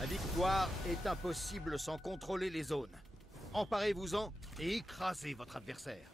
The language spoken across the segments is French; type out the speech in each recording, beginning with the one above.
La victoire est impossible sans contrôler les zones. Emparez-vous-en et écrasez votre adversaire.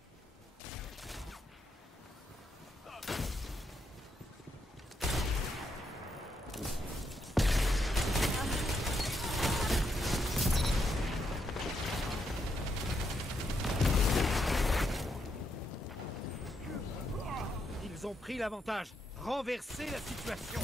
Ont pris l'avantage. Renversez la situation.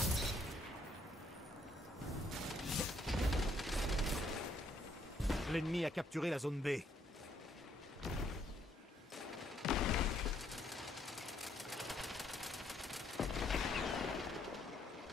L'ennemi a capturé la zone B.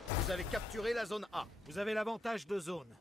Vous avez capturé la zone A. Vous avez l'avantage de zone.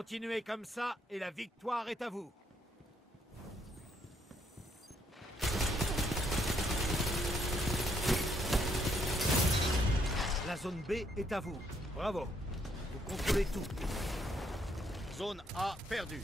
Continuez comme ça et la victoire est à vous. La zone B est à vous. Bravo. Vous contrôlez tout. Zone A perdue.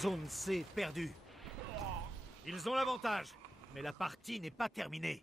Zone C perdue. Ils ont l'avantage, mais la partie n'est pas terminée.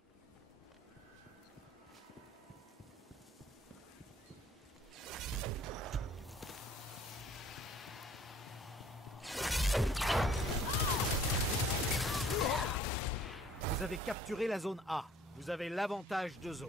Vous avez capturé la zone A. Vous avez l'avantage de zone.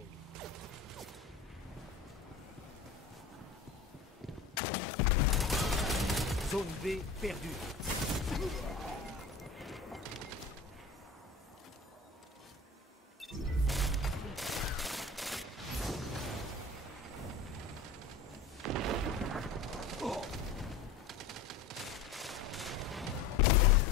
Zone B perdue.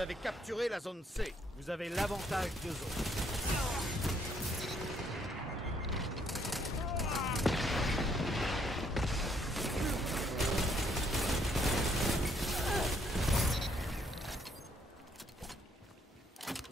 Vous avez capturé la zone C. Vous avez l'avantage de zone.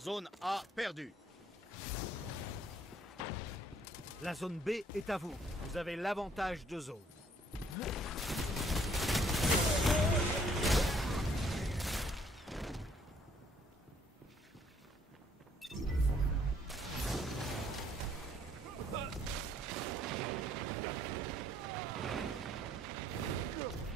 Zone A perdue. La zone B est à vous. Vous avez l'avantage de zone.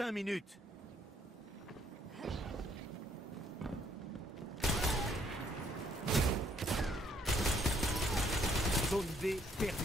Cinq minutes. Zone B perdue.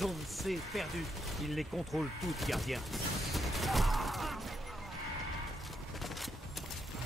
Zone C perdue. Il les contrôle toutes, gardien.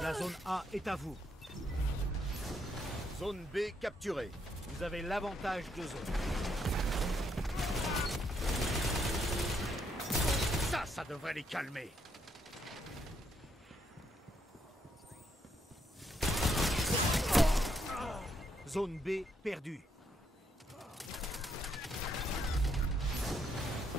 La zone A est à vous. Zone B capturée. Vous avez l'avantage de zone. Ça, ça devrait les calmer. Zone B perdue.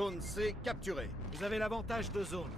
Zone C capturée. Vous avez l'avantage de zone.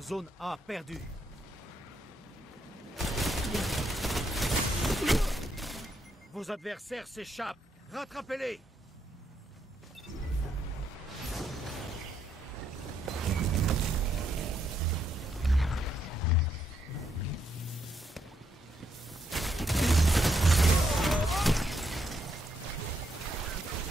Zone A perdue. Vos adversaires s'échappent. Rattrapez-les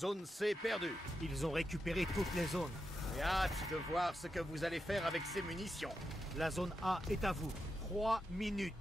Zone C perdue. Ils ont récupéré toutes les zones. J'ai hâte de voir ce que vous allez faire avec ces munitions. La zone A est à vous. Trois minutes.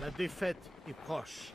La défaite est proche.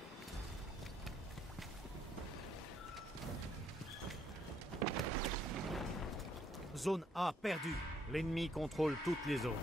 Zone A perdue. L'ennemi contrôle toutes les zones.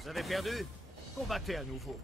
Vous avez perdu? Combattez à nouveau.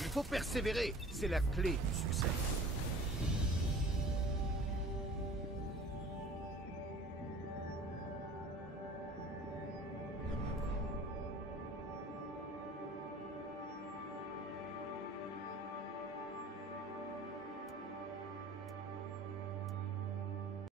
Il faut persévérer, c'est la clé du succès.